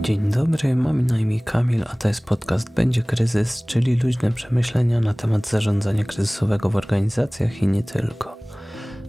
Dzień dobry, mam na imię Kamil, a to jest podcast Będzie Kryzys, czyli luźne przemyślenia na temat zarządzania kryzysowego w organizacjach i nie tylko.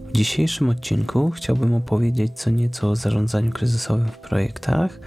W dzisiejszym odcinku chciałbym opowiedzieć co nieco o zarządzaniu kryzysowym w projektach.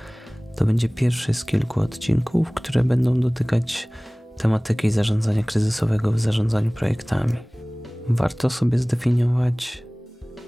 To będzie pierwszy z kilku odcinków, które będą dotykać tematyki zarządzania kryzysowego w zarządzaniu projektami. Warto sobie zdefiniować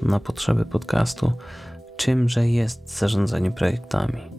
na potrzeby podcastu, czymże jest zarządzanie projektami.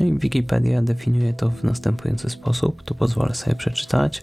No i Wikipedia definiuje to w następujący sposób, tu pozwolę sobie przeczytać.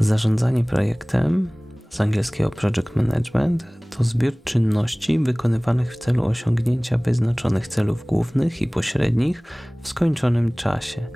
Zarządzanie projektem, z angielskiego project management, to zbiór czynności wykonywanych w celu osiągnięcia wyznaczonych celów głównych i pośrednich w skończonym czasie.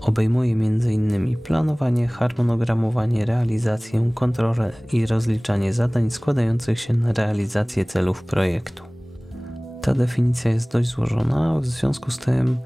Obejmuje m.in. planowanie, harmonogramowanie, realizację, kontrolę i rozliczanie zadań składających się na realizację celów projektu. Ta definicja jest dość złożona, w związku z tym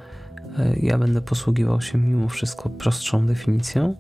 ja będę posługiwał się mimo wszystko prostszą definicją,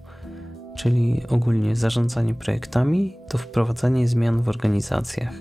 czyli ogólnie zarządzanie projektami to wprowadzanie zmian w organizacjach.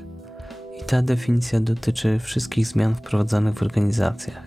I ta definicja dotyczy wszystkich zmian wprowadzanych w organizacjach.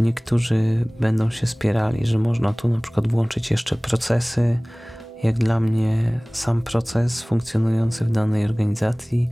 Niektórzy będą się spierali, że można tu na przykład włączyć jeszcze procesy. Jak dla mnie, sam proces funkcjonujący w danej organizacji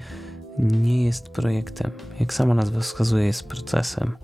nie jest projektem. Jak sama nazwa wskazuje, jest procesem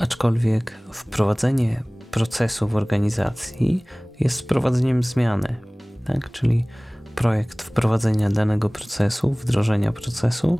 aczkolwiek wprowadzenie procesu w organizacji jest wprowadzeniem zmiany, tak? czyli projekt wprowadzenia danego procesu, wdrożenia procesu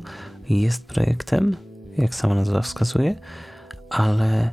jest projektem, jak sama nazwa wskazuje, ale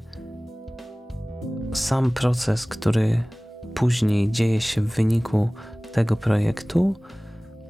sam proces, który później dzieje się w wyniku tego projektu,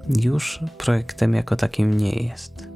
już projektem jako takim nie jest.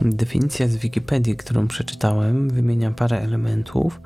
Definicja z Wikipedii, którą przeczytałem, wymienia parę elementów,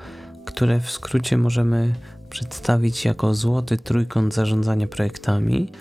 które w skrócie możemy przedstawić jako złoty trójkąt zarządzania projektami,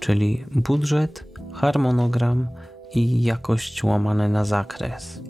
czyli budżet, harmonogram i jakość łamane na zakres.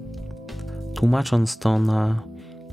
Tłumacząc to na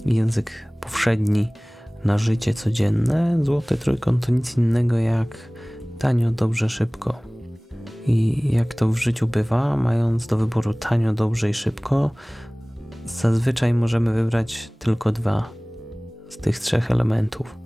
język powszedni, na życie codzienne, złoty trójkąt to nic innego jak tanio, dobrze, szybko. I jak to w życiu bywa, mając do wyboru tanio, dobrze i szybko, zazwyczaj możemy wybrać tylko dwa z tych trzech elementów.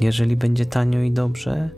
Jeżeli będzie tanio i dobrze,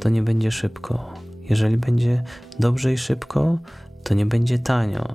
to nie będzie szybko. Jeżeli będzie dobrze i szybko, to nie będzie tanio.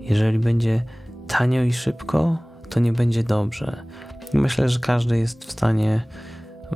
Jeżeli będzie tanio i szybko, to nie będzie dobrze. Myślę, że każdy jest w stanie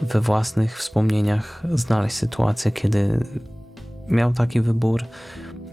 we własnych wspomnieniach znaleźć sytuację, kiedy miał taki wybór,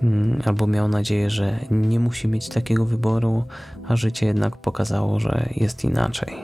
mm, albo miał nadzieję, że nie musi mieć takiego wyboru, a życie jednak pokazało, że jest inaczej.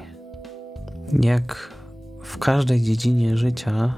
Jak w każdej dziedzinie życia,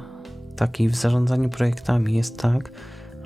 takiej w zarządzaniu projektami jest tak,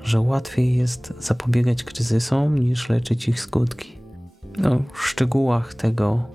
że łatwiej jest zapobiegać kryzysom niż leczyć ich skutki. No, w szczegółach tego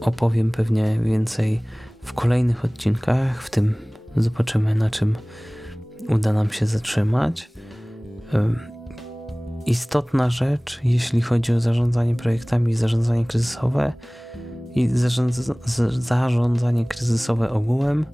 opowiem pewnie więcej w kolejnych odcinkach, w tym zobaczymy na czym uda nam się zatrzymać. Istotna rzecz, jeśli chodzi o zarządzanie projektami i zarządzanie kryzysowe i zarządzanie kryzysowe ogółem,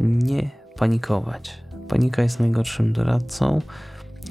nie panikować. Panika jest najgorszym doradcą.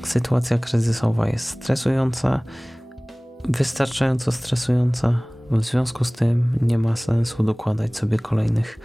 Sytuacja kryzysowa jest stresująca, wystarczająco stresująca. W związku z tym nie ma sensu dokładać sobie kolejnych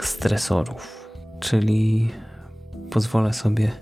stresorów. Czyli pozwolę sobie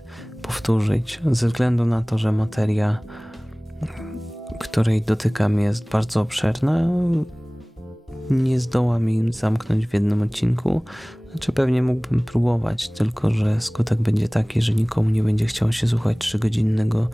powtórzyć, ze względu na to, że materia, której dotykam, jest bardzo obszerna. Nie zdołam im zamknąć w jednym odcinku. Znaczy pewnie mógłbym próbować, tylko że skutek będzie taki, że nikomu nie będzie chciało się słuchać trzygodzinnego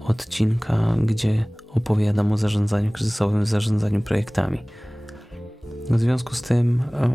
odcinka, gdzie opowiadam o zarządzaniu kryzysowym, zarządzaniu projektami. W związku z tym e,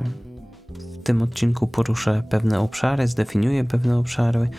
w tym odcinku poruszę pewne obszary, zdefiniuję pewne obszary,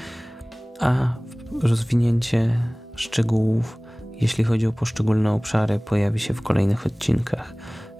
a rozwinięcie szczegółów, jeśli chodzi o poszczególne obszary, pojawi się w kolejnych odcinkach.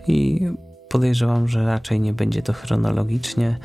I podejrzewam, że raczej nie będzie to chronologicznie,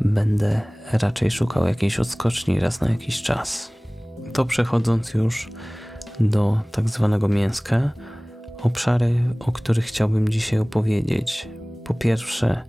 będę raczej szukał jakiejś odskoczni raz na jakiś czas. To przechodząc już do tak zwanego mięska, obszary, o których chciałbym dzisiaj opowiedzieć. Po pierwsze,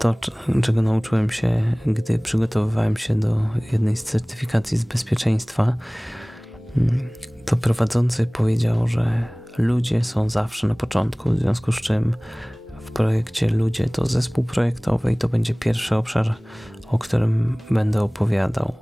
to, czego nauczyłem się, gdy przygotowywałem się do jednej z certyfikacji z bezpieczeństwa, mm, to prowadzący powiedział, że ludzie są zawsze na początku, w związku z czym w w projekcie ludzie to zespół projektowy i to będzie pierwszy obszar, o którym będę opowiadał.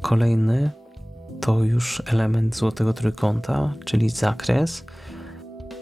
Kolejny to już element złotego trójkąta, czyli zakres.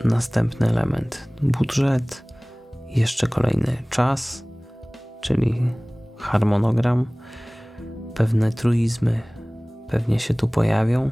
Następny element budżet, jeszcze kolejny czas, czyli harmonogram. Pewne truizmy pewnie się tu pojawią.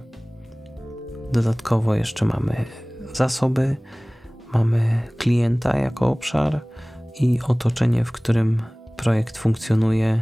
Dodatkowo jeszcze mamy zasoby, mamy klienta jako obszar i otoczenie, w którym projekt funkcjonuje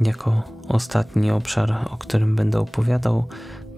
jako ostatni obszar, o którym będę opowiadał.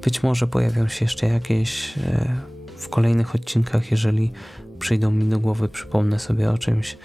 Być może pojawią się jeszcze jakieś e, w kolejnych odcinkach, jeżeli przyjdą mi do głowy, przypomnę sobie o czymś,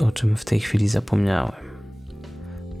o czym w tej chwili zapomniałem.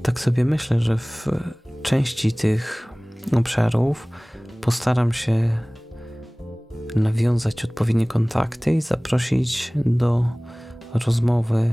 Tak sobie myślę, że w części tych obszarów postaram się nawiązać odpowiednie kontakty i zaprosić do rozmowy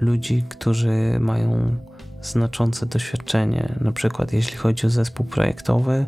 ludzi, którzy mają znaczące doświadczenie. Na przykład, jeśli chodzi o zespół projektowy,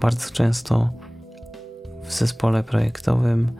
bardzo często w zespole projektowym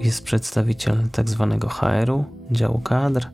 jest przedstawiciel tak zwanego HR-u, działu kadr,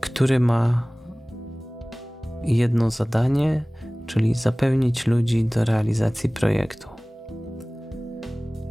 który ma jedno zadanie, czyli zapewnić ludzi do realizacji projektu.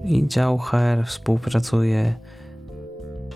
I dział HR współpracuje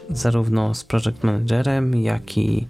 zarówno z project managerem, jak i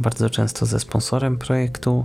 bardzo często ze sponsorem projektu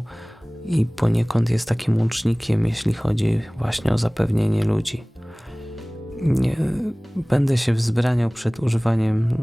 i poniekąd jest takim łącznikiem, jeśli chodzi właśnie o zapewnienie ludzi. Nie, będę się wzbraniał przed używaniem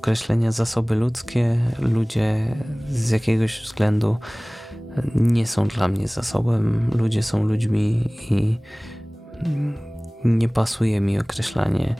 określenia zasoby ludzkie. Ludzie z jakiegoś względu nie są dla mnie zasobem. Ludzie są ludźmi i nie pasuje mi określanie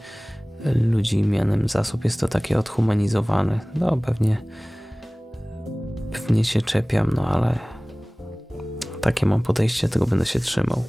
ludzi mianem zasób. Jest to takie odhumanizowane. No pewnie pewnie się czepiam, no ale takie mam podejście, tego będę się trzymał.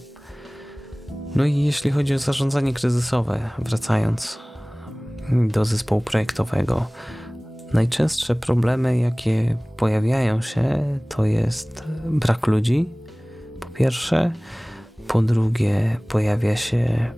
No i jeśli chodzi o zarządzanie kryzysowe, wracając do zespołu projektowego, najczęstsze problemy, jakie pojawiają się, to jest brak ludzi, po pierwsze. Po drugie, pojawia się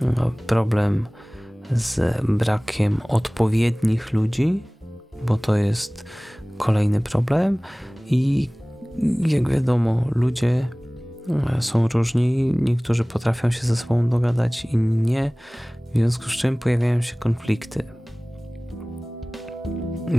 no, problem z brakiem odpowiednich ludzi, bo to jest kolejny problem. I jak wiadomo, ludzie e, są różni, niektórzy potrafią się ze sobą dogadać, inni nie, w związku z czym pojawiają się konflikty.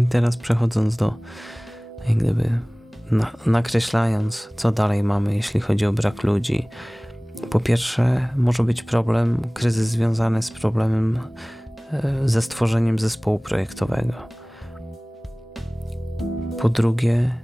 I teraz przechodząc do, jak gdyby, na, nakreślając, co dalej mamy, jeśli chodzi o brak ludzi. Po pierwsze, może być problem, kryzys związany z problemem e, ze stworzeniem zespołu projektowego. Po drugie,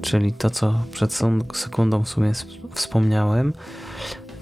czyli to, co przed sekundą w sumie wspomniałem,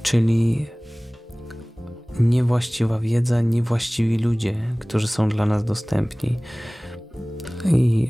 czyli niewłaściwa wiedza, niewłaściwi ludzie, którzy są dla nas dostępni. I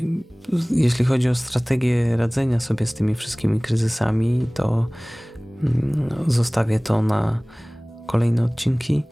jeśli chodzi o strategię radzenia sobie z tymi wszystkimi kryzysami, to mm, zostawię to na kolejne odcinki.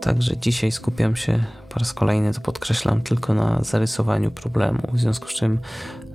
Także dzisiaj skupiam się po raz kolejny, to podkreślam, tylko na zarysowaniu problemu. W związku z czym,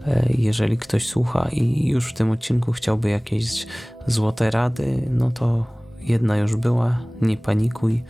e, jeżeli ktoś słucha i już w tym odcinku chciałby jakieś złote rady, no to jedna już była, nie panikuj,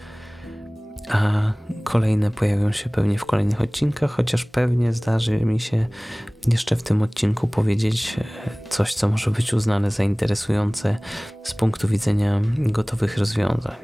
a kolejne pojawią się pewnie w kolejnych odcinkach, chociaż pewnie zdarzy mi się jeszcze w tym odcinku powiedzieć e, coś, co może być uznane za interesujące z punktu widzenia gotowych rozwiązań.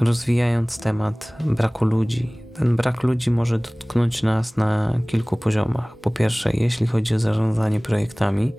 Rozwijając temat braku ludzi, ten brak ludzi może dotknąć nas na kilku poziomach. Po pierwsze, jeśli chodzi o zarządzanie projektami,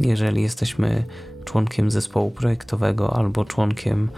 jeżeli jesteśmy członkiem zespołu projektowego albo członkiem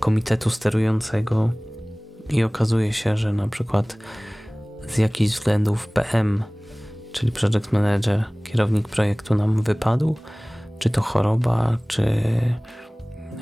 komitetu sterującego i okazuje się, że na przykład z jakichś względów PM, czyli Project Manager, kierownik projektu nam wypadł, czy to choroba, czy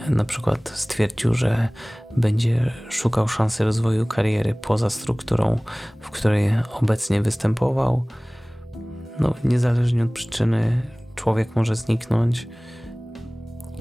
na przykład stwierdził, że będzie szukał szansy rozwoju kariery poza strukturą, w której obecnie występował. No, niezależnie od przyczyny, człowiek może zniknąć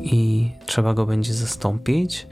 i trzeba go będzie zastąpić,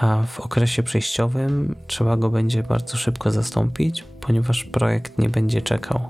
a w okresie przejściowym trzeba go będzie bardzo szybko zastąpić, ponieważ projekt nie będzie czekał.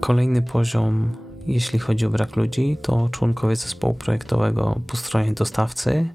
Kolejny poziom, jeśli chodzi o brak ludzi, to członkowie zespołu projektowego po stronie dostawcy.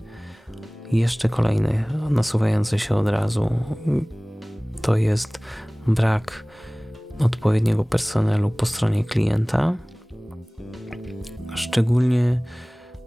jeszcze kolejny, nasuwający się od razu, to jest brak odpowiedniego personelu po stronie klienta. Szczególnie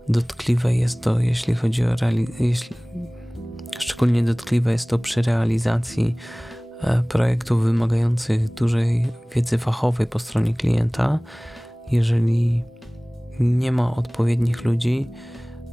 dotkliwe jest to, jeśli chodzi o jeśli, szczególnie dotkliwe jest to przy realizacji e, projektów wymagających dużej wiedzy fachowej po stronie klienta. Jeżeli nie ma odpowiednich ludzi,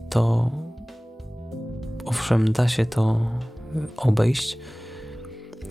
to owszem, da się to obejść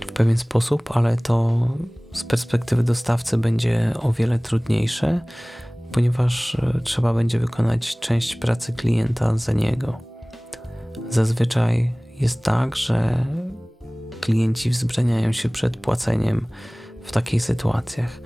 w pewien sposób, ale to z perspektywy dostawcy będzie o wiele trudniejsze, ponieważ e, trzeba będzie wykonać część pracy klienta za niego. Zazwyczaj jest tak, że klienci wzbraniają się przed płaceniem w takich sytuacjach.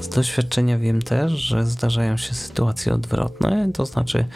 Z doświadczenia wiem też, że zdarzają się sytuacje odwrotne, to znaczy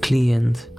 klient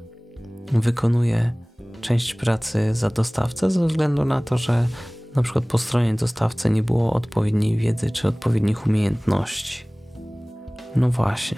wykonuje część pracy za dostawcę ze względu na to, że na przykład po stronie dostawcy nie było odpowiedniej wiedzy czy odpowiednich umiejętności. No właśnie.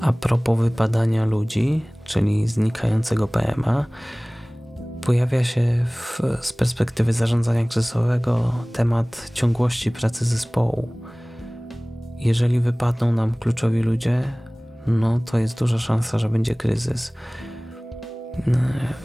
A propos wypadania ludzi, czyli znikającego PMA, pojawia się w, z perspektywy zarządzania kryzysowego temat ciągłości pracy zespołu. Jeżeli wypadną nam kluczowi ludzie, no to jest duża szansa, że będzie kryzys.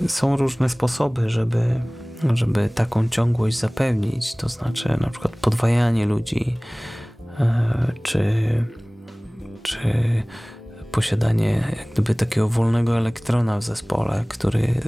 Są różne sposoby, żeby, żeby taką ciągłość zapewnić, to znaczy na przykład podwajanie ludzi, e, czy, czy posiadanie jak gdyby takiego wolnego elektrona w zespole, który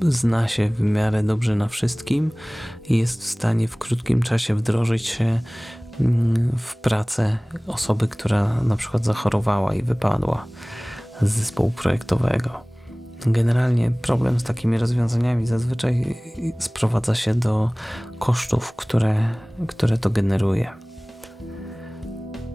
zna się w miarę dobrze na wszystkim i jest w stanie w krótkim czasie wdrożyć się mm, w pracę osoby, która na przykład zachorowała i wypadła z zespołu projektowego. Generalnie problem z takimi rozwiązaniami zazwyczaj sprowadza się do kosztów, które, które to generuje.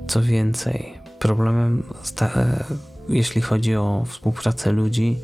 Co więcej, problemem, jeśli chodzi o współpracę ludzi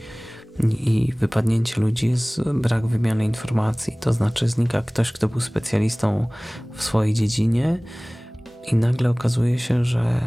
i wypadnięcie ludzi, jest brak wymiany informacji. To znaczy, znika ktoś, kto był specjalistą w swojej dziedzinie, i nagle okazuje się, że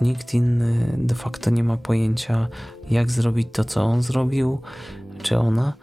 nikt inny de facto nie ma pojęcia, jak zrobić to, co on zrobił, czy ona.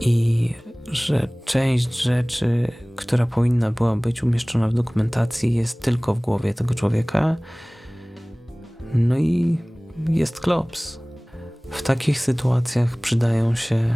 I że część rzeczy, która powinna była być umieszczona w dokumentacji, jest tylko w głowie tego człowieka. No i jest klops. W takich sytuacjach przydają się e,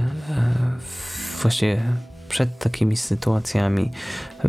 właściwie przed takimi sytuacjami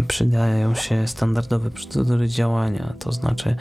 przydają się standardowe procedury działania, to znaczy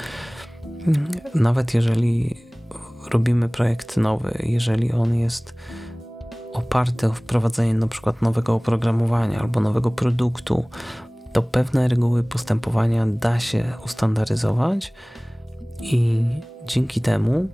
nawet jeżeli robimy projekt nowy, jeżeli on jest oparty o wprowadzenie na przykład nowego oprogramowania albo nowego produktu, to pewne reguły postępowania da się ustandaryzować i dzięki temu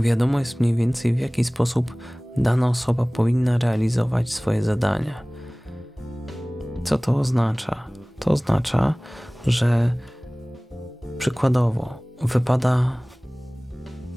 wiadomo jest mniej więcej w jaki sposób dana osoba powinna realizować swoje zadania. Co to oznacza? To oznacza, że Przykładowo, wypada,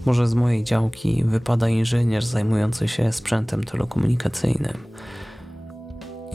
może z mojej działki, wypada inżynier zajmujący się sprzętem telekomunikacyjnym.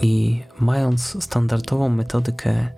I mając standardową metodykę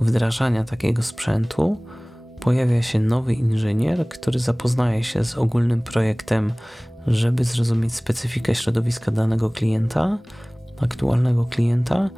wdrażania takiego sprzętu, pojawia się nowy inżynier, który zapoznaje się z ogólnym projektem, żeby zrozumieć specyfikę środowiska danego klienta, aktualnego klienta,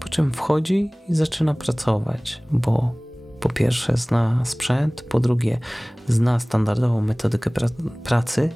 po czym wchodzi i zaczyna pracować, bo po pierwsze zna sprzęt, po drugie zna standardową metodykę pra pracy,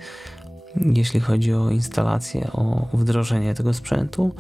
jeśli chodzi o instalację, o wdrożenie tego sprzętu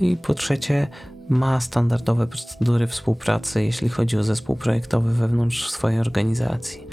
i po trzecie ma standardowe procedury współpracy, jeśli chodzi o zespół projektowy wewnątrz swojej organizacji.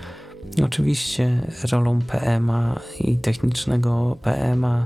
Oczywiście rolą PMA i technicznego PMA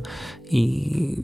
i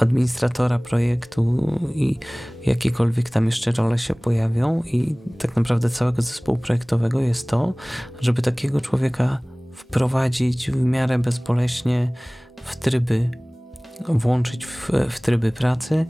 administratora projektu i jakiekolwiek tam jeszcze role się pojawią i tak naprawdę całego zespołu projektowego jest to, żeby takiego człowieka wprowadzić w miarę bezboleśnie w tryby, włączyć w, w tryby pracy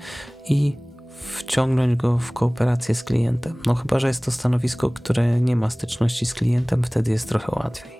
i wciągnąć go w kooperację z klientem. No chyba, że jest to stanowisko, które nie ma styczności z klientem, wtedy jest trochę łatwiej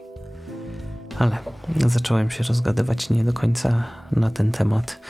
ale zacząłem się rozgadywać nie do końca na ten temat,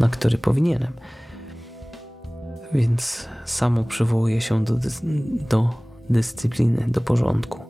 na który powinienem. Więc samo przywołuje się do, do dyscypliny, do porządku.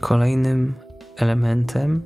Kolejnym elementem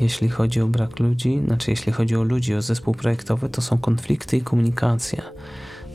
jeśli chodzi o brak ludzi, znaczy jeśli chodzi o ludzi, o zespół projektowy, to są konflikty i komunikacja.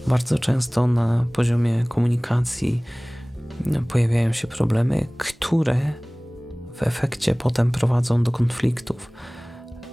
Bardzo często na poziomie komunikacji no, pojawiają się problemy, które w efekcie potem prowadzą do konfliktów,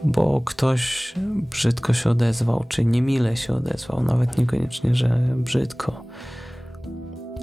bo ktoś brzydko się odezwał, czy niemile się odezwał, nawet niekoniecznie, że brzydko.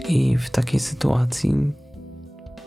I w takiej sytuacji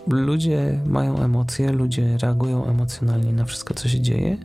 ludzie mają emocje, ludzie reagują emocjonalnie na wszystko, co się dzieje.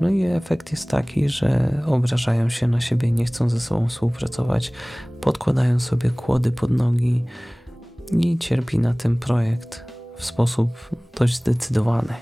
No i efekt jest taki, że obrażają się na siebie, nie chcą ze sobą współpracować, podkładają sobie kłody pod nogi i cierpi na tym projekt w sposób dość zdecydowany.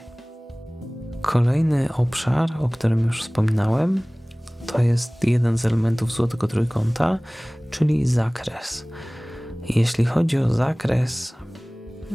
Kolejny obszar, o którym już wspominałem, to jest jeden z elementów złotego trójkąta, czyli zakres. Jeśli chodzi o zakres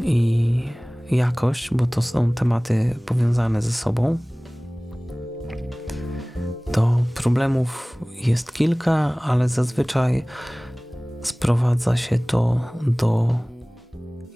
i jakość, bo to są tematy powiązane ze sobą, to problemów jest kilka, ale zazwyczaj sprowadza się to do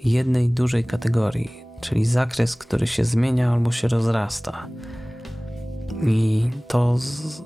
jednej dużej kategorii, czyli zakres, który się zmienia albo się rozrasta. I to z,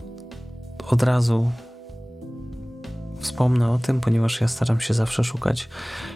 od razu wspomnę o tym, ponieważ ja staram się zawsze szukać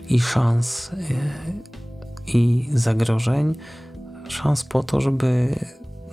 i szans, y, i zagrożeń. Szans po to, żeby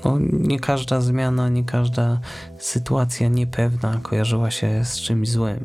no, nie każda zmiana, nie każda sytuacja niepewna kojarzyła się z czymś złym.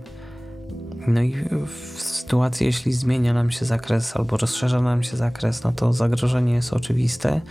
No i w sytuacji, jeśli zmienia nam się zakres albo rozszerza nam się zakres, no to zagrożenie jest oczywiste.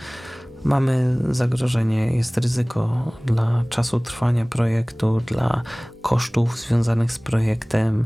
Mamy zagrożenie, jest ryzyko dla czasu trwania projektu, dla kosztów związanych z projektem,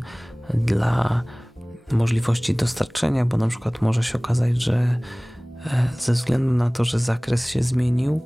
dla możliwości dostarczenia, bo na przykład może się okazać, że e, ze względu na to, że zakres się zmienił,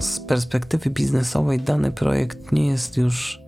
z perspektywy biznesowej dany projekt nie jest już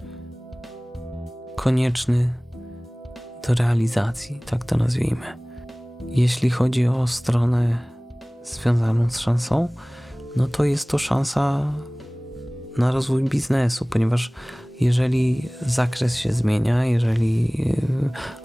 konieczny do realizacji, tak to nazwijmy. Jeśli chodzi o stronę związaną z szansą, no to jest to szansa na rozwój biznesu, ponieważ jeżeli zakres się zmienia, jeżeli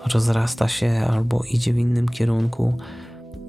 y, rozrasta się albo idzie w innym kierunku,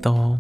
to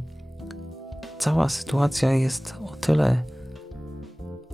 cała sytuacja jest o tyle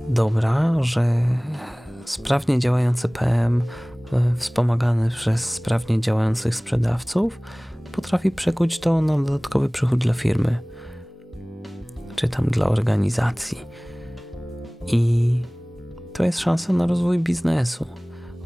dobra, że sprawnie działający PM E, wspomagany przez sprawnie działających sprzedawców, potrafi przekuć to na dodatkowy przychód dla firmy, czy tam dla organizacji. I to jest szansa na rozwój biznesu.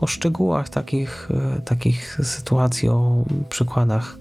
O szczegółach takich, e, takich sytuacji, o przykładach,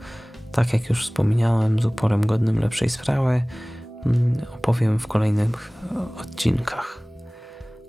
tak jak już wspomniałem, z uporem godnym lepszej sprawy, opowiem w kolejnych odcinkach.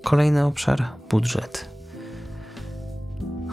Kolejny obszar budżet.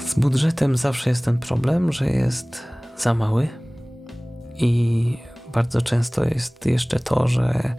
Z budżetem zawsze jest ten problem, że jest za mały i bardzo często jest jeszcze to, że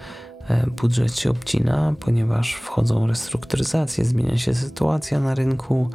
e, budżet się obcina, ponieważ wchodzą restrukturyzacje, zmienia się sytuacja na rynku,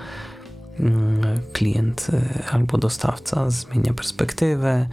mm, klient e, albo dostawca zmienia perspektywę,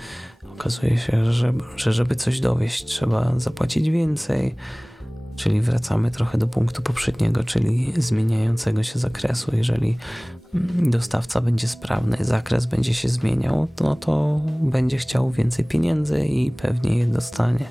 okazuje się, że, że żeby coś dowieść trzeba zapłacić więcej, czyli wracamy trochę do punktu poprzedniego, czyli zmieniającego się zakresu. Jeżeli dostawca będzie sprawny, zakres będzie się zmieniał, no to będzie chciał więcej pieniędzy i pewnie je dostanie.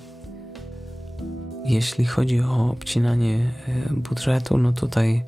Jeśli chodzi o obcinanie e, budżetu, no tutaj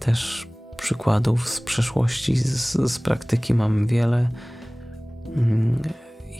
też przykładów z przeszłości, z, z praktyki mam wiele.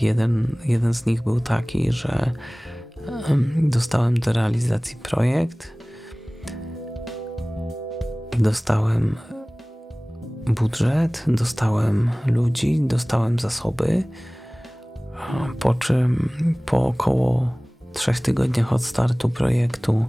Jeden, jeden z nich był taki, że dostałem do realizacji projekt, dostałem budżet, dostałem ludzi, dostałem zasoby, po czym po około trzech tygodniach od startu projektu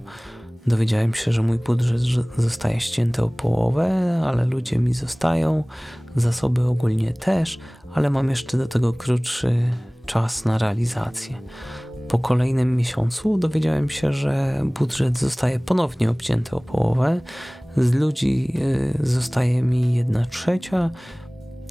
dowiedziałem się, że mój budżet zostaje ścięty o połowę, ale ludzie mi zostają, zasoby ogólnie też, ale mam jeszcze do tego krótszy czas na realizację. Po kolejnym miesiącu dowiedziałem się, że budżet zostaje ponownie obcięty o połowę, z ludzi e, zostaje mi jedna trzecia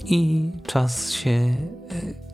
i czas się e,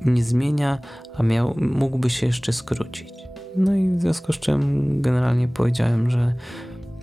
nie zmienia, a miał, mógłby się jeszcze skrócić. No i w związku z czym generalnie powiedziałem, że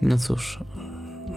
no cóż,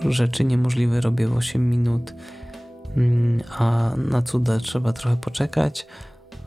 rzeczy niemożliwe robię w 8 minut, a na cuda trzeba trochę poczekać,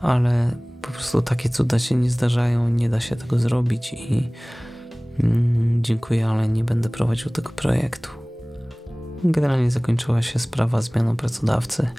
ale po prostu takie cuda się nie zdarzają, nie da się tego zrobić i Mm, dziękuję, ale nie będę prowadził tego projektu. Generalnie zakończyła się sprawa zmianą pracodawcy.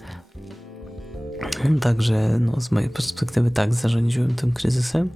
Także no, z mojej perspektywy tak zarządziłem tym kryzysem,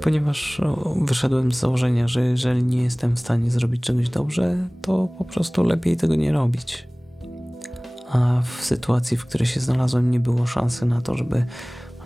ponieważ wyszedłem z założenia, że jeżeli nie jestem w stanie zrobić czegoś dobrze, to po prostu lepiej tego nie robić. A w sytuacji, w której się znalazłem, nie było szansy na to, żeby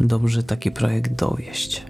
dobrze taki projekt dowieść.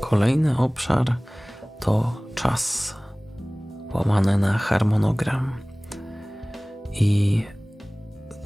Kolejny obszar to czas, łamane na harmonogram. I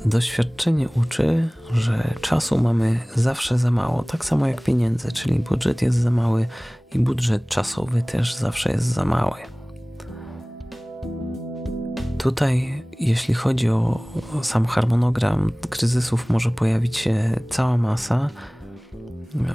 doświadczenie uczy, że czasu mamy zawsze za mało, tak samo jak pieniędzy, czyli budżet jest za mały i budżet czasowy też zawsze jest za mały. Tutaj, jeśli chodzi o sam harmonogram kryzysów, może pojawić się cała masa.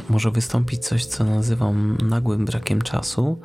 Może wystąpić coś, co nazywam nagłym brakiem czasu.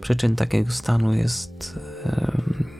Przyczyn takiego stanu jest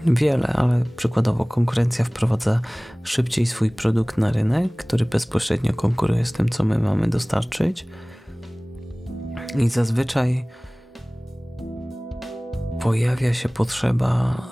wiele, ale przykładowo konkurencja wprowadza szybciej swój produkt na rynek, który bezpośrednio konkuruje z tym, co my mamy dostarczyć. I zazwyczaj pojawia się potrzeba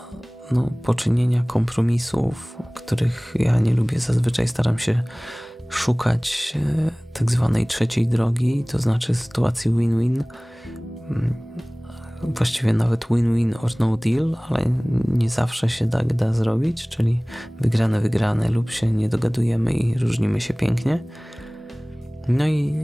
no, poczynienia kompromisów, których ja nie lubię. Zazwyczaj staram się szukać e, tak zwanej trzeciej drogi, to znaczy sytuacji win-win. Mm, właściwie nawet win-win or no deal, ale nie zawsze się tak da zrobić, czyli wygrane, wygrane lub się nie dogadujemy i różnimy się pięknie. No i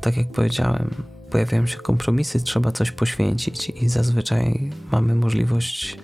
tak jak powiedziałem, pojawiają się kompromisy, trzeba coś poświęcić i zazwyczaj mamy możliwość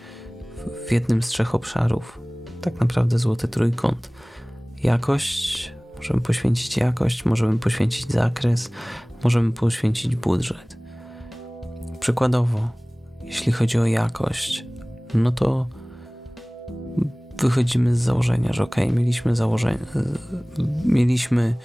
w jednym z trzech obszarów. Tak naprawdę złoty trójkąt. Jakość, możemy poświęcić jakość, możemy poświęcić zakres, możemy poświęcić budżet. Przykładowo, jeśli chodzi o jakość, no to wychodzimy z założenia, że ok, mieliśmy założenie, mieliśmy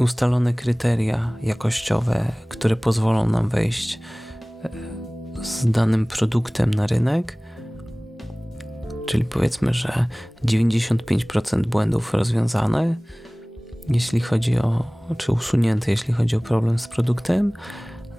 ustalone kryteria jakościowe, które pozwolą nam wejść e, z danym produktem na rynek czyli powiedzmy, że 95% błędów rozwiązane, jeśli chodzi o, czy usunięte, jeśli chodzi o problem z produktem.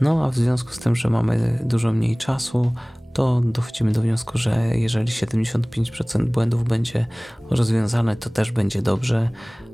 No a w związku z tym, że mamy dużo mniej czasu, to dochodzimy do wniosku, że jeżeli 75% błędów będzie rozwiązane, to też będzie dobrze,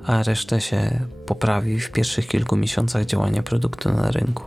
a resztę się poprawi w pierwszych kilku miesiącach działania produktu na rynku.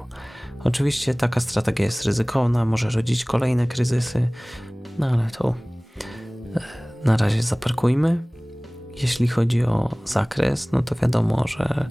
Oczywiście taka strategia jest ryzykowna, może rodzić kolejne kryzysy, no ale to na razie zaparkujmy. Jeśli chodzi o zakres, no to wiadomo, że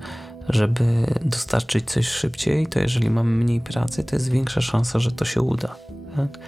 żeby dostarczyć coś szybciej, to jeżeli mamy mniej pracy, to jest większa szansa, że to się uda. Tak?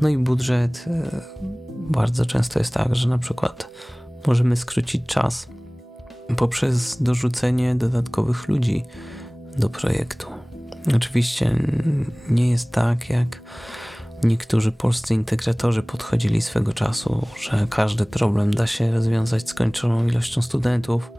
No i budżet e, bardzo często jest tak, że na przykład możemy skrócić czas poprzez dorzucenie dodatkowych ludzi do projektu. Oczywiście nie jest tak, jak Niektórzy polscy integratorzy podchodzili swego czasu, że każdy problem da się rozwiązać skończoną ilością studentów.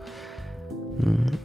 Mm,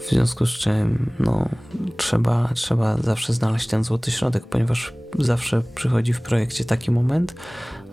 w związku z czym no, trzeba, trzeba zawsze znaleźć ten złoty środek, ponieważ zawsze przychodzi w projekcie taki moment,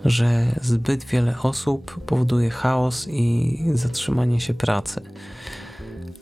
że zbyt wiele osób powoduje chaos i zatrzymanie się pracy.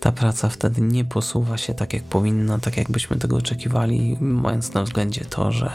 Ta praca wtedy nie posuwa się tak jak powinna, tak jakbyśmy tego oczekiwali, mając na względzie to, że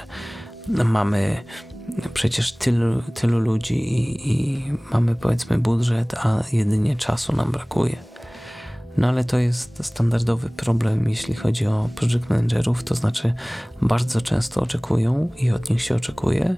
mamy przecież tylu, tylu ludzi i, i, mamy powiedzmy budżet, a jedynie czasu nam brakuje. No ale to jest standardowy problem, jeśli chodzi o project managerów, to znaczy bardzo często oczekują i od nich się oczekuje,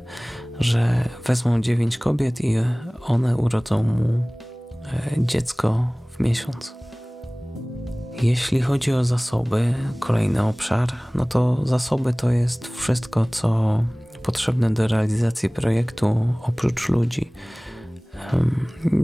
że wezmą 9 kobiet i one urodzą mu e, dziecko w miesiąc. Jeśli chodzi o zasoby, kolejny obszar, no to zasoby to jest wszystko, co potrzebne do realizacji projektu oprócz ludzi.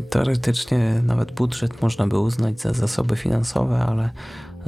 Teoretycznie nawet budżet można by uznać za zasoby finansowe, ale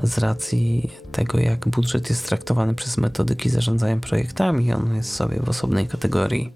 z racji tego, jak budżet jest traktowany przez metodyki zarządzania projektami, on jest sobie w osobnej kategorii.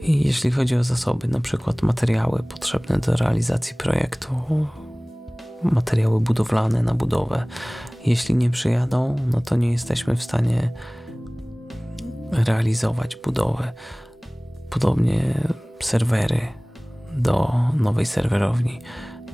I jeśli chodzi o zasoby, na przykład materiały potrzebne do realizacji projektu, materiały budowlane na budowę. Jeśli nie przyjadą, no to nie jesteśmy w stanie realizować budowę. Podobnie serwery do nowej serwerowni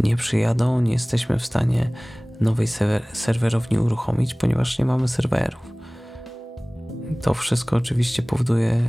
nie przyjadą, nie jesteśmy w stanie nowej serwer serwerowni uruchomić, ponieważ nie mamy serwerów. To wszystko oczywiście powoduje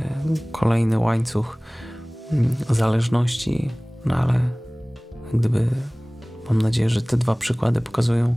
kolejny łańcuch mm, zależności, no ale gdyby mam nadzieję, że te dwa przykłady pokazują,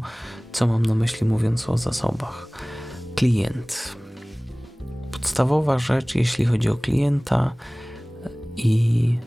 co mam na myśli mówiąc o zasobach. Klient. Podstawowa rzecz, jeśli chodzi o klienta i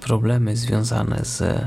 problemy związane z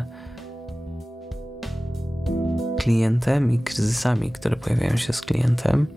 klientem i kryzysami, które pojawiają się z klientem,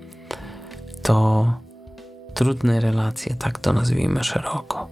to trudne relacje, tak to nazwijmy szeroko.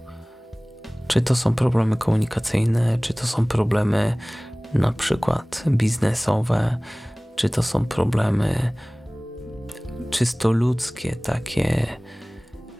Czy to są problemy komunikacyjne, czy to są problemy na przykład biznesowe, czy to są problemy czysto ludzkie, takie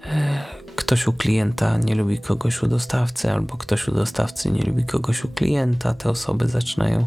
e, ktoś u klienta nie lubi kogoś u dostawcy, albo ktoś u dostawcy nie lubi kogoś u klienta, te osoby zaczynają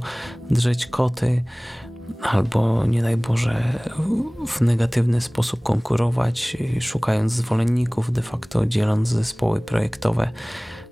drzeć koty, albo nie daj Boże w negatywny sposób konkurować, szukając zwolenników, de facto dzieląc zespoły projektowe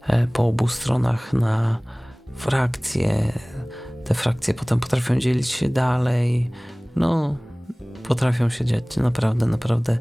e, po obu stronach na frakcje. Te frakcje potem potrafią dzielić się dalej. No, potrafią się dziać naprawdę, naprawdę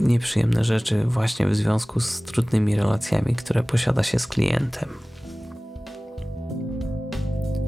nieprzyjemne rzeczy właśnie w związku z trudnymi relacjami, które posiada się z klientem.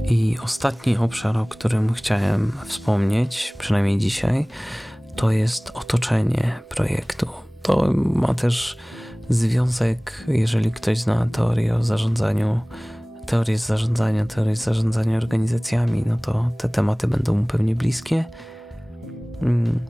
I ostatni obszar, o którym chciałem wspomnieć, przynajmniej dzisiaj, to jest otoczenie projektu. To ma też związek, jeżeli ktoś zna teorię o zarządzaniu, teorię zarządzania, teorię zarządzania organizacjami, no to te tematy będą mu pewnie bliskie. Mm,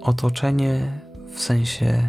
otoczenie w sensie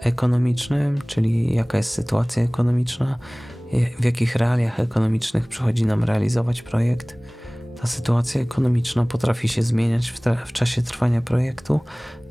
ekonomicznym, czyli jaka jest sytuacja ekonomiczna, w jakich realiach ekonomicznych przychodzi nam realizować projekt. Ta sytuacja ekonomiczna potrafi się zmieniać w, w czasie trwania projektu,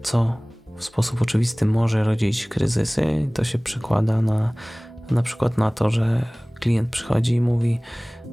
co w sposób oczywisty może rodzić kryzysy. To się przekłada na, na przykład na to, że klient przychodzi i mówi: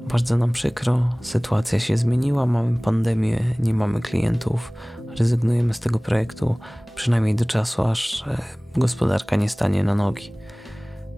Bardzo nam przykro, sytuacja się zmieniła, mamy pandemię, nie mamy klientów, rezygnujemy z tego projektu, przynajmniej do czasu, aż e, gospodarka nie stanie na nogi.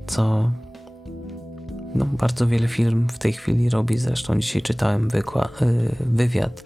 Co no, bardzo wiele firm w tej chwili robi. Zresztą dzisiaj czytałem y, wywiad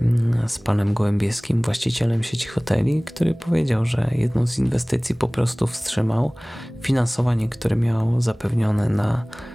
mm, z panem Gołębieskim, właścicielem sieci hoteli, który powiedział, że jedną z inwestycji po prostu wstrzymał. Finansowanie, które miał zapewnione na e,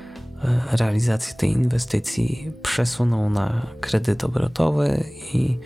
realizację tej inwestycji, przesunął na kredyt obrotowy i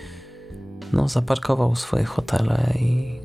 no, zaparkował swoje hotele i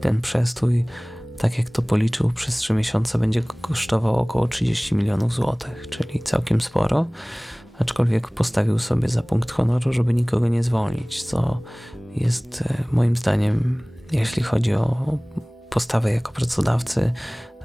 ten przestój tak jak to policzył, przez 3 miesiące będzie kosztował około 30 milionów złotych, czyli całkiem sporo. Aczkolwiek postawił sobie za punkt honoru, żeby nikogo nie zwolnić, co jest e, moim zdaniem, jeśli chodzi o postawę jako pracodawcy,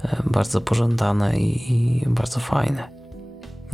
e, bardzo pożądane i, i bardzo fajne.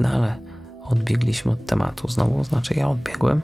No ale odbiegliśmy od tematu znowu, znaczy ja odbiegłem.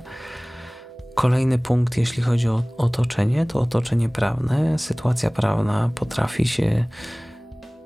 Kolejny punkt, jeśli chodzi o otoczenie, to otoczenie prawne. Sytuacja prawna potrafi się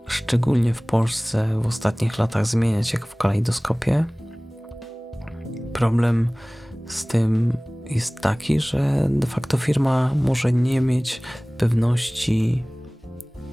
szczególnie w Polsce w ostatnich latach zmieniać jak w kalejdoskopie. Problem z tym jest taki, że de facto firma może nie mieć pewności,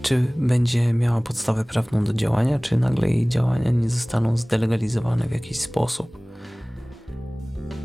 czy będzie miała podstawę prawną do działania, czy nagle jej działania nie zostaną zdelegalizowane w jakiś sposób.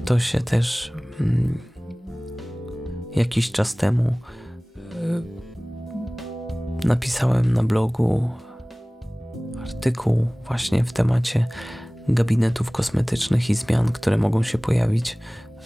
To się też. Hmm, jakiś czas temu e, napisałem na blogu artykuł właśnie w temacie gabinetów kosmetycznych i zmian, które mogą się pojawić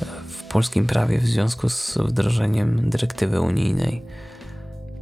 e, w polskim prawie w związku z wdrożeniem dyrektywy unijnej.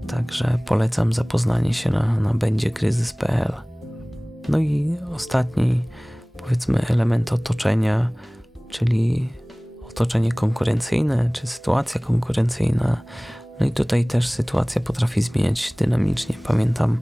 Także polecam zapoznanie się na, na będziekryzys.pl. No i ostatni, powiedzmy, element otoczenia, czyli otoczenie konkurencyjne czy sytuacja konkurencyjna. No i tutaj też sytuacja potrafi zmieniać dynamicznie. Pamiętam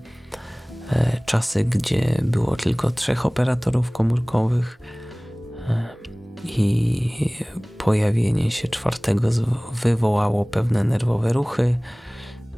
e, czasy, gdzie było tylko trzech operatorów komórkowych e, i pojawienie się czwartego wywołało pewne nerwowe ruchy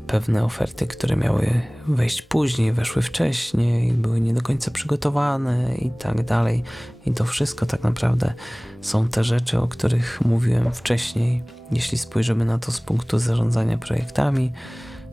pewne oferty, które miały wejść później, weszły wcześniej, były nie do końca przygotowane i tak dalej. I to wszystko tak naprawdę są te rzeczy, o których mówiłem wcześniej. Jeśli spojrzymy na to z punktu zarządzania projektami,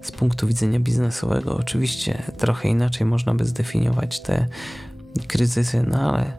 z punktu widzenia biznesowego, oczywiście trochę inaczej można by zdefiniować te kryzysy, no ale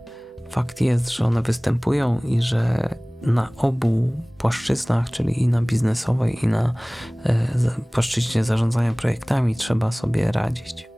fakt jest, że one występują i że na obu płaszczyznach, czyli i na biznesowej, i na e, płaszczyźnie zarządzania projektami, trzeba sobie radzić.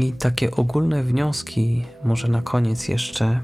I takie ogólne wnioski, może na koniec jeszcze,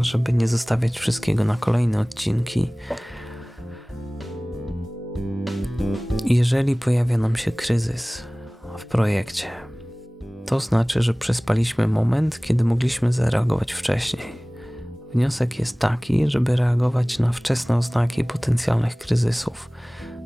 żeby nie zostawiać wszystkiego na kolejne odcinki. Jeżeli pojawia nam się kryzys w projekcie, to znaczy, że przespaliśmy moment, kiedy mogliśmy zareagować wcześniej. Wniosek jest taki, żeby reagować na wczesne oznaki potencjalnych kryzysów.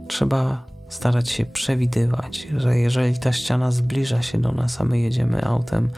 Trzeba starać się przewidywać, że jeżeli ta ściana zbliża się do nas, a my jedziemy autem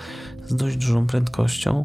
z dość dużą prędkością,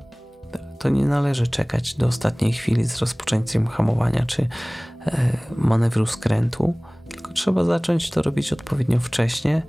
to nie należy czekać do ostatniej chwili z rozpoczęciem hamowania czy e, manewru skrętu, tylko trzeba zacząć to robić odpowiednio wcześnie,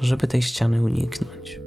żeby tej ściany uniknąć.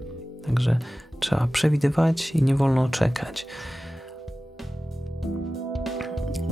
Także trzeba przewidywać i nie wolno czekać.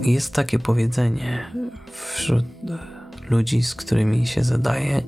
Jest takie powiedzenie wśród ludzi, z którymi się zadaje,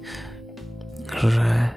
że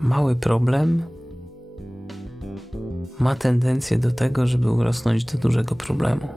mały problem ma tendencję do tego, żeby urosnąć do dużego problemu.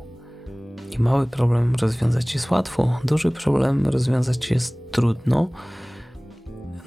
I mały problem rozwiązać jest łatwo, duży problem rozwiązać jest trudno,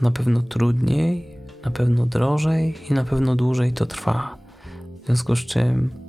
na pewno trudniej, na pewno drożej i na pewno dłużej to trwa. W związku z czym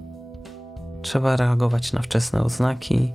trzeba reagować na wczesne oznaki,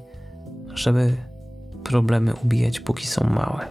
żeby problemy ubijać, póki są małe.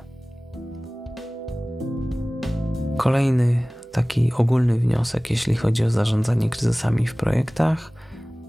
Kolejny taki ogólny wniosek, jeśli chodzi o zarządzanie kryzysami w projektach,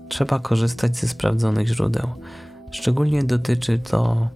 trzeba korzystać ze sprawdzonych źródeł. Szczególnie dotyczy to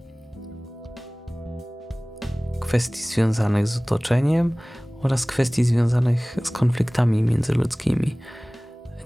kwestii związanych z otoczeniem oraz kwestii związanych z konfliktami międzyludzkimi.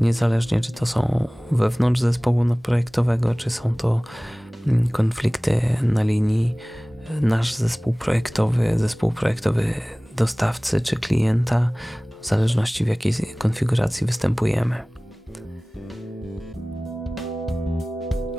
Niezależnie czy to są wewnątrz zespołu projektowego, czy są to mm, konflikty na linii nasz zespół projektowy, zespół projektowy dostawcy czy klienta, w zależności w jakiej konfiguracji występujemy.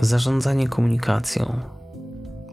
Zarządzanie komunikacją.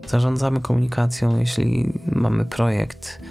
Zarządzamy komunikacją, jeśli mamy projekt,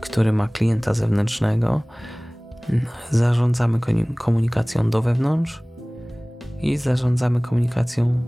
który ma klienta zewnętrznego. Zarządzamy komunikacją do wewnątrz i zarządzamy komunikacją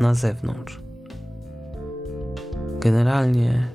na zewnątrz. Generalnie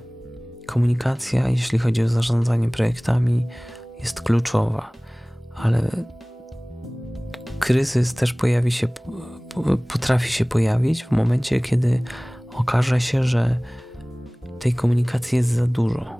komunikacja, jeśli chodzi o zarządzanie projektami, jest kluczowa, ale kryzys też pojawi się, potrafi się pojawić w momencie, kiedy okaże się, że tej komunikacji jest za dużo,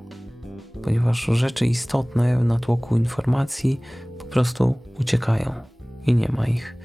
ponieważ rzeczy istotne w natłoku informacji po prostu uciekają i nie ma ich.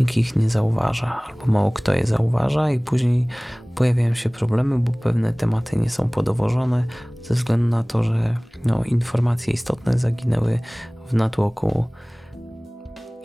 Nikt ich nie zauważa, albo mało kto je zauważa, i później pojawiają się problemy, bo pewne tematy nie są podowożone ze względu na to, że no, informacje istotne zaginęły w natłoku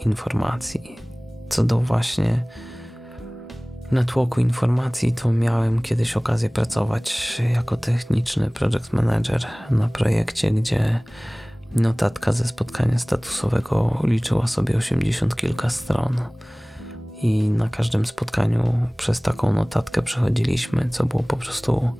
informacji. Co do właśnie natłoku informacji, to miałem kiedyś okazję pracować jako techniczny project manager na projekcie, gdzie notatka ze spotkania statusowego liczyła sobie 80 kilka stron i na każdym spotkaniu przez taką notatkę przechodziliśmy, co było po prostu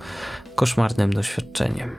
koszmarnym doświadczeniem.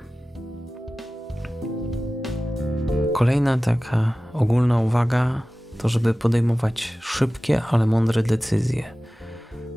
Kolejna taka ogólna uwaga to, żeby podejmować szybkie, ale mądre decyzje.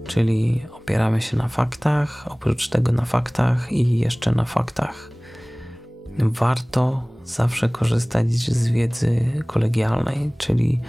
Czyli opieramy się na faktach, oprócz tego na faktach i jeszcze na faktach. Warto zawsze korzystać z wiedzy kolegialnej, czyli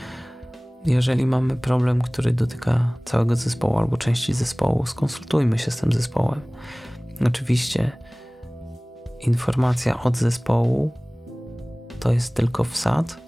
jeżeli mamy problem, który dotyka całego zespołu albo części zespołu, skonsultujmy się z tym zespołem. Oczywiście informacja od zespołu to jest tylko wsad.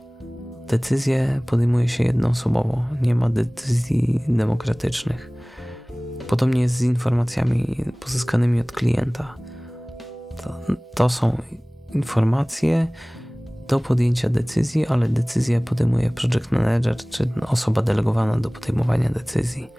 Decyzje podejmuje się jednoosobowo, nie ma decyzji demokratycznych. Podobnie jest z informacjami pozyskanymi od klienta. To, to są informacje, do podjęcia decyzji, ale decyzję podejmuje project manager czy osoba delegowana do podejmowania decyzji.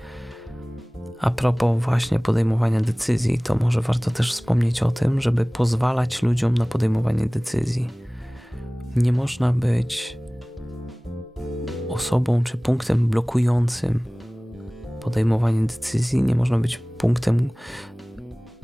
A propos właśnie podejmowania decyzji, to może warto też wspomnieć o tym, żeby pozwalać ludziom na podejmowanie decyzji. Nie można być osobą czy punktem blokującym podejmowanie decyzji, nie można być punktem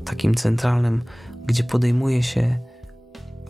takim centralnym, gdzie podejmuje się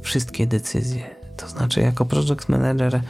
wszystkie decyzje. To znaczy, jako project manager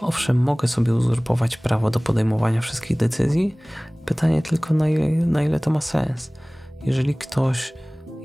owszem, mogę sobie uzurpować prawo do podejmowania wszystkich decyzji. Pytanie tylko, na ile, na ile to ma sens. Jeżeli ktoś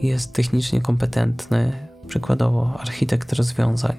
jest technicznie kompetentny, przykładowo architekt rozwiązań,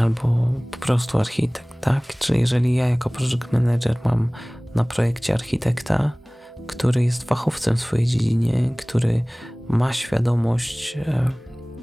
albo po prostu architekt, tak? Czy jeżeli ja jako project manager mam na projekcie architekta, który jest fachowcem w swojej dziedzinie, który ma świadomość, e,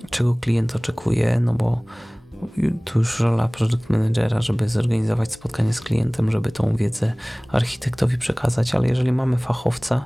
czego klient oczekuje, no bo tu już rola project managera, żeby zorganizować spotkanie z klientem, żeby tą wiedzę architektowi przekazać, ale jeżeli mamy fachowca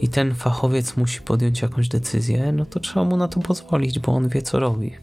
i ten fachowiec musi podjąć jakąś decyzję, no to trzeba mu na to pozwolić, bo on wie, co robi.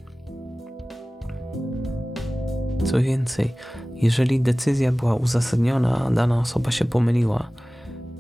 Co więcej, jeżeli decyzja była uzasadniona, a dana osoba się pomyliła,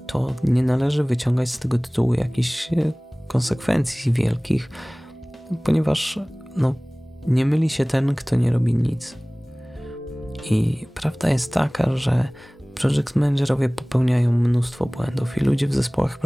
to nie należy wyciągać z tego tytułu jakichś e, konsekwencji wielkich, ponieważ no, nie myli się ten, kto nie robi nic. I prawda jest taka, że project managerowie popełniają mnóstwo błędów i ludzie w zespołach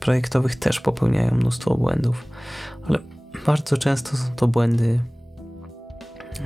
projektowych też popełniają mnóstwo błędów, ale bardzo często są to błędy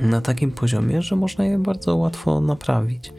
na takim poziomie, że można je bardzo łatwo naprawić.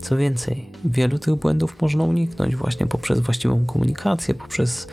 Co więcej, wielu tych błędów można uniknąć właśnie poprzez właściwą komunikację, poprzez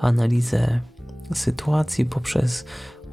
analizę sytuacji, poprzez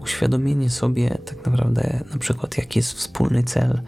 uświadomienie sobie tak naprawdę na przykład jaki jest wspólny cel,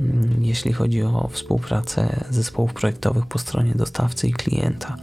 mm, jeśli chodzi o współpracę zespołów projektowych po stronie dostawcy i klienta.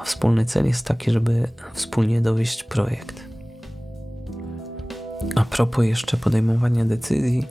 A wspólny cel jest taki, żeby wspólnie dowieść projekt. A propos jeszcze podejmowania decyzji,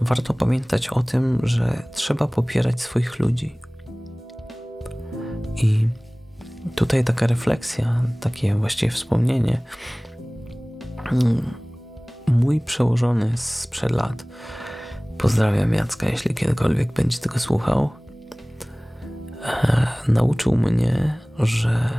warto pamiętać o tym, że trzeba popierać swoich ludzi. I tutaj taka refleksja, takie właściwie wspomnienie. Mój przełożony sprzed lat, pozdrawiam Jacka, jeśli kiedykolwiek będzie tego słuchał, e, nauczył mnie, że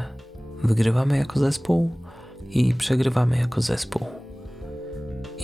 wygrywamy jako zespół i przegrywamy jako zespół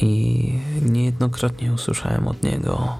i niejednokrotnie usłyszałem od niego: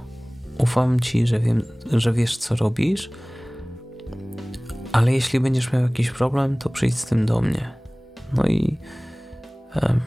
Ufam ci, że, wiem, że wiesz, co robisz, ale jeśli będziesz miał jakiś problem, to przyjdź z tym do mnie. No i um,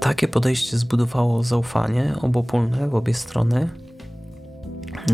takie podejście zbudowało zaufanie obopólne w obie strony.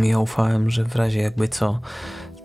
Ja ufałem, że w razie jakby co,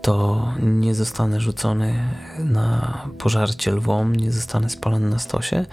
to nie zostanę rzucony na pożarcie lwom, nie zostanę spalony na stosie,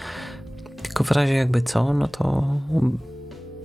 w razie jakby co, no to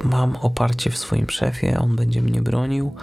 mam oparcie w swoim szefie, on będzie mnie bronił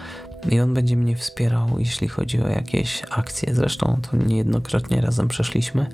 i on będzie mnie wspierał, jeśli chodzi o jakieś akcje. Zresztą to niejednokrotnie razem przeszliśmy.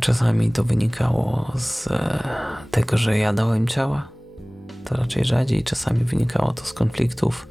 Czasami to wynikało z e, tego, że ja dałem ciała. To raczej rzadziej. Czasami wynikało to z konfliktów,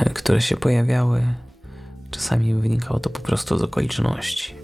e, które się pojawiały. Czasami wynikało to po prostu z okoliczności.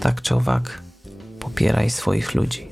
Tak czy owak, popieraj swoich ludzi.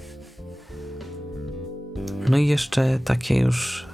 No i jeszcze takie już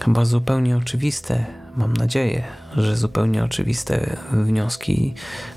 chyba zupełnie oczywiste, mam nadzieję, że zupełnie oczywiste wnioski.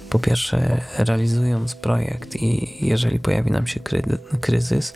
Po pierwsze, realizując projekt i jeżeli pojawi nam się kry kryzys,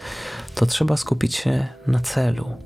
to trzeba skupić się na celu.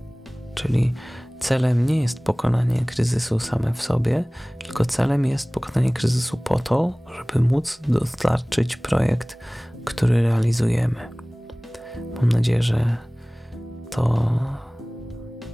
Czyli celem nie jest pokonanie kryzysu same w sobie, tylko celem jest pokonanie kryzysu po to, żeby móc dostarczyć projekt który realizujemy. Mam nadzieję, że to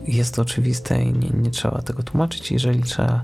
jest oczywiste i nie, nie trzeba tego tłumaczyć. Jeżeli trzeba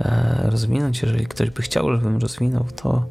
e, rozwinąć, jeżeli ktoś by chciał, żebym rozwinął, to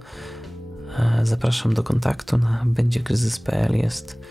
e, zapraszam do kontaktu na będziekryzys.pl jest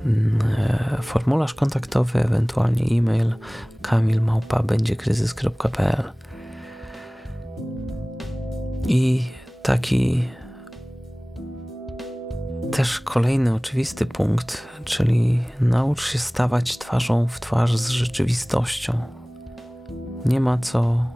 mm, e, formularz kontaktowy, ewentualnie e-mail kamilmałpa będziekryzys.pl i taki też kolejny oczywisty punkt, czyli naucz się stawać twarzą w twarz z rzeczywistością. Nie ma co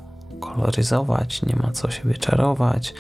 koloryzować, nie ma co siebie czarować,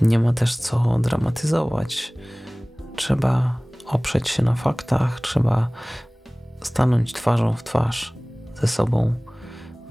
nie ma też co dramatyzować. Trzeba oprzeć się na faktach, trzeba stanąć twarzą w twarz ze sobą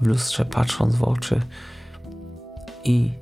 w lustrze, patrząc w oczy i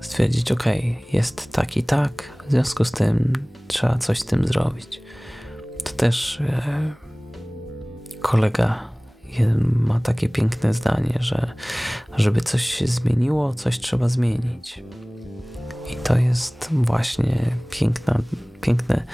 stwierdzić: OK, jest tak i tak, w związku z tym trzeba coś z tym zrobić. To też e, kolega ma takie piękne zdanie, że żeby coś się zmieniło, coś trzeba zmienić. I to jest właśnie piękna, piękne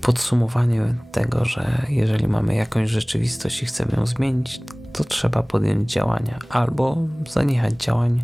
podsumowanie tego, że jeżeli mamy jakąś rzeczywistość i chcemy ją zmienić, to trzeba podjąć działania albo zaniechać działań.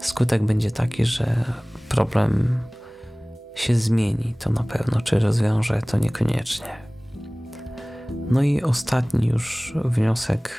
Skutek będzie taki, że problem się zmieni, to na pewno, czy rozwiąże, to niekoniecznie. No i ostatni już wniosek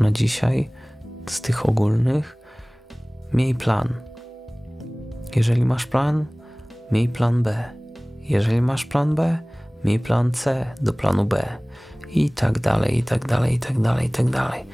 na dzisiaj z tych ogólnych. Miej plan. Jeżeli masz plan, miej plan B. Jeżeli masz plan B, miej plan C do planu B. I tak dalej, i tak dalej, i tak dalej, i tak dalej.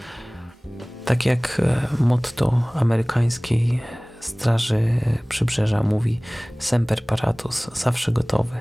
Tak jak e, motto amerykańskiej Straży Przybrzeża mówi Semper Paratus, zawsze gotowy.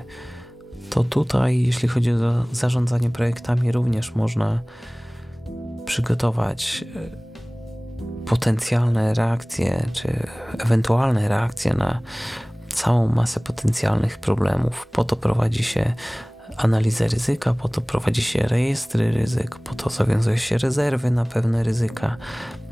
To tutaj, jeśli chodzi o zarządzanie projektami, również można przygotować e, potencjalne reakcje, czy ewentualne reakcje na całą masę potencjalnych problemów. Po to prowadzi się analizę ryzyka, po to prowadzi się rejestry ryzyk, po to zawiązuje się rezerwy na pewne ryzyka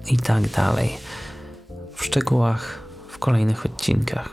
i tak dalej. W szczegółach kolejnych odcinkach.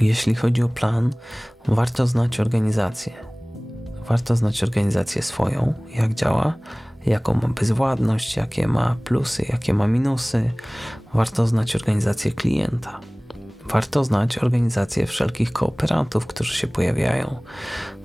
Jeśli chodzi o plan, warto znać organizację. Warto znać organizację swoją, jak działa, jaką ma bezwładność, jakie ma plusy, jakie ma minusy. Warto znać organizację klienta. Warto znać organizację wszelkich kooperantów, którzy się pojawiają.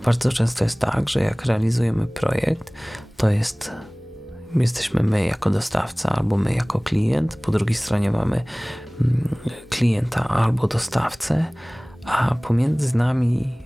Bardzo często jest tak, że jak realizujemy projekt, to jest jesteśmy my jako dostawca albo my jako klient, po drugiej stronie mamy klienta albo dostawcę, a pomiędzy nami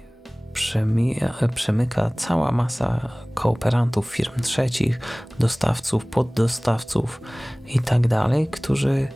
przemyka cała masa kooperantów, firm trzecich, dostawców, poddostawców i tak którzy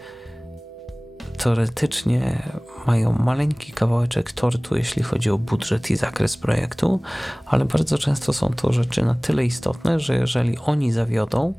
teoretycznie mają maleńki kawałeczek tortu, jeśli chodzi o budżet i zakres projektu, ale bardzo często są to rzeczy na tyle istotne, że jeżeli oni zawiodą,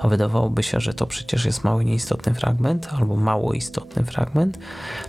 a wydawałoby się, że to przecież jest mały nieistotny fragment albo mało istotny fragment,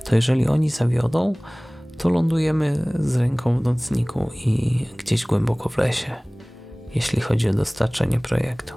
to jeżeli oni zawiodą, to lądujemy z ręką w nocniku i gdzieś głęboko w lesie, jeśli chodzi o dostarczenie projektu.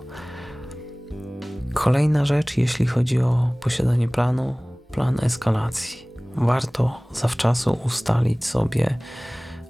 Kolejna rzecz, jeśli chodzi o posiadanie planu, plan eskalacji. Warto zawczasu ustalić sobie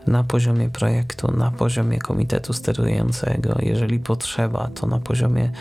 na poziomie projektu, na poziomie komitetu sterującego, jeżeli potrzeba, to na poziomie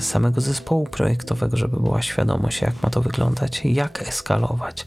samego zespołu projektowego, żeby była świadomość, jak ma to wyglądać, jak eskalować,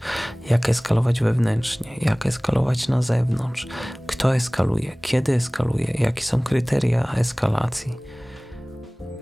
jak eskalować wewnętrznie, jak eskalować na zewnątrz, kto eskaluje, kiedy eskaluje, jakie są kryteria eskalacji.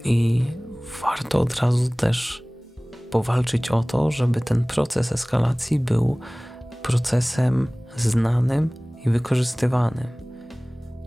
I warto od razu też powalczyć o to, żeby ten proces eskalacji był procesem znanym i wykorzystywanym.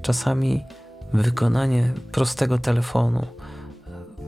Czasami wykonanie prostego telefonu,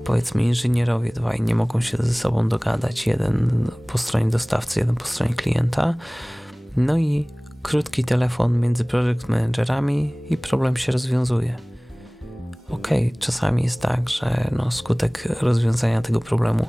powiedzmy inżynierowie dwaj nie mogą się ze sobą dogadać, jeden po stronie dostawcy, jeden po stronie klienta. No i krótki telefon między project managerami i problem się rozwiązuje. Okay, czasami jest tak, że no, skutek rozwiązania tego problemu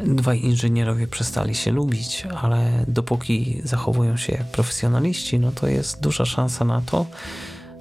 dwaj inżynierowie przestali się lubić, ale dopóki zachowują się jak profesjonaliści, no to jest duża szansa na to,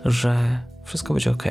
że wszystko będzie ok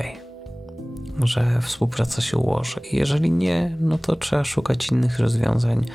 że współpraca się ułoży. Jeżeli nie, no to trzeba szukać innych rozwiązań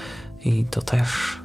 i to też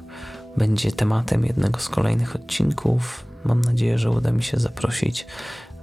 będzie tematem jednego z kolejnych odcinków. Mam nadzieję, że uda mi się zaprosić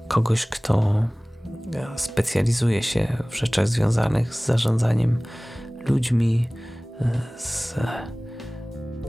kogoś, kto specjalizuje się w rzeczach związanych z zarządzaniem ludźmi, z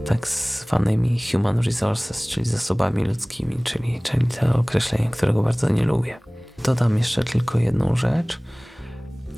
tak zwanymi human resources, czyli zasobami ludzkimi, czyli, czyli to określenie, którego bardzo nie lubię. Dodam jeszcze tylko jedną rzecz.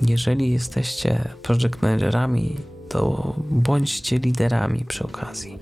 Jeżeli jesteście project managerami, to bądźcie liderami przy okazji.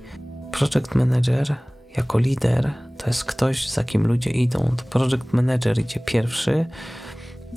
Project manager jako lider to jest ktoś, za kim ludzie idą. To project manager idzie pierwszy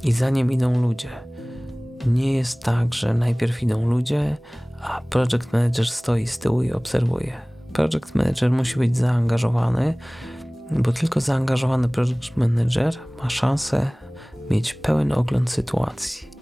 i za nim idą ludzie. Nie jest tak, że najpierw idą ludzie, a project manager stoi z tyłu i obserwuje. Project manager musi być zaangażowany, bo tylko zaangażowany project manager ma szansę mieć pełen ogląd sytuacji.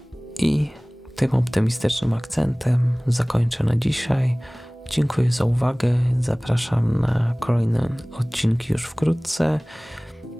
I tym optymistycznym akcentem zakończę na dzisiaj. Dziękuję za uwagę. Zapraszam na kolejne odcinki już wkrótce.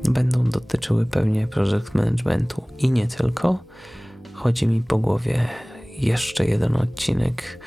Będą dotyczyły pewnie project managementu i nie tylko. Chodzi mi po głowie jeszcze jeden odcinek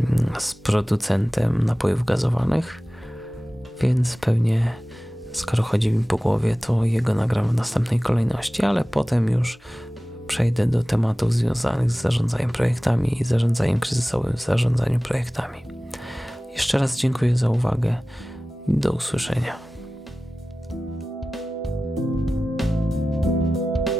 mm, z producentem napojów gazowanych, więc pewnie skoro chodzi mi po głowie, to jego nagram w następnej kolejności, ale potem już przejdę do tematów związanych z zarządzaniem projektami i zarządzaniem kryzysowym w zarządzaniu projektami. Jeszcze raz dziękuję za uwagę do usłyszenia.